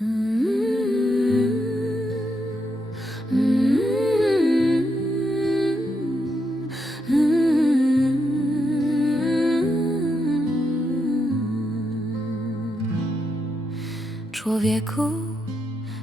Człowieku,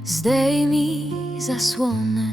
zdejmij zasłonę,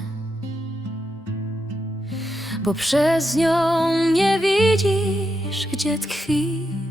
bo przez nią nie widzisz, gdzie tkwisz.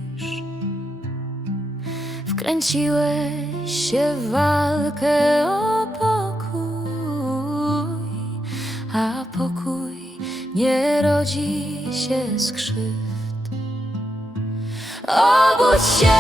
Wkręciłeś się w walkę o pokój, a pokój nie rodzi się z krzywd. Obudź się,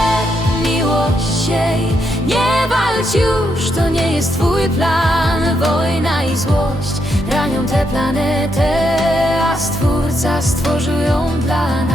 miłość siej, nie walcz już, to nie jest twój plan. Wojna i złość ranią tę planetę, a Stwórca stworzył ją dla nas.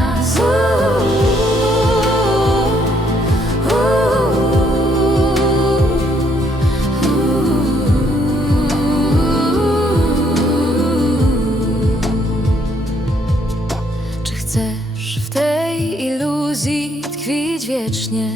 Wiecznie?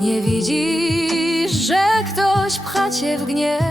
Nie widzisz, że ktoś pcha cię w gniew?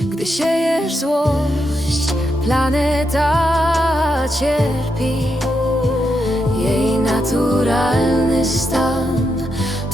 Gdy siejesz złość, planeta cierpi. Jej naturalny stan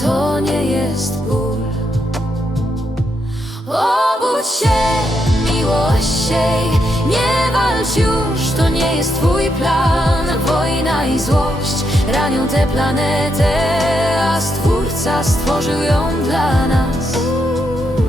to nie jest ból. Obudź się, miłość nie walcz już, to nie jest twój plan. I złość ranią tę planetę, a Stwórca stworzył ją dla nas.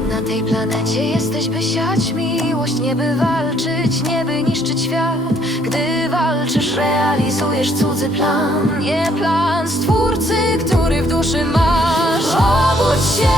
Na tej planecie jesteś, by siać miłość, nie by walczyć, nie by niszczyć świat. Gdy walczysz, realizujesz cudzy plan, nie plan Stwórcy, który w duszy masz. Obudź się,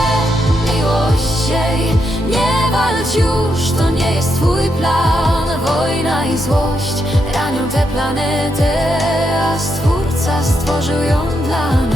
miłość siej, nie walcz już, to nie jest twój plan. Złość ranią tę planetę, a Stwórca stworzył ją dla nas.